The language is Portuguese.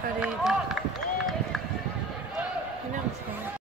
querida.